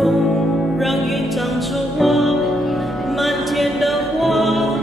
风让云长出花，满天的花，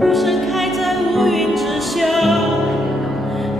无声开在乌云之下。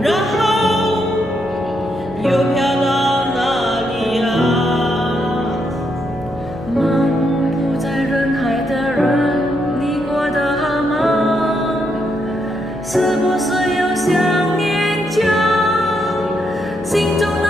然后又飘到哪里呀？漫步在人海的人，你过得好吗？是不是又想念家？心中。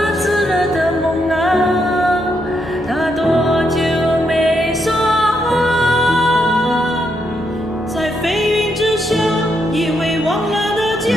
家，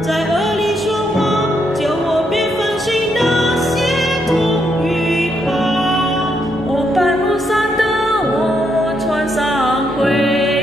在耳里说话，叫我别烦心。那些痛与怕，我半路散的，我穿上回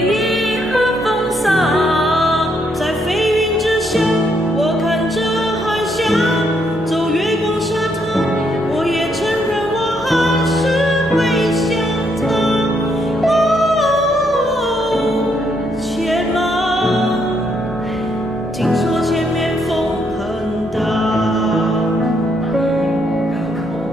忆和风沙，在飞云之下，我看着海下。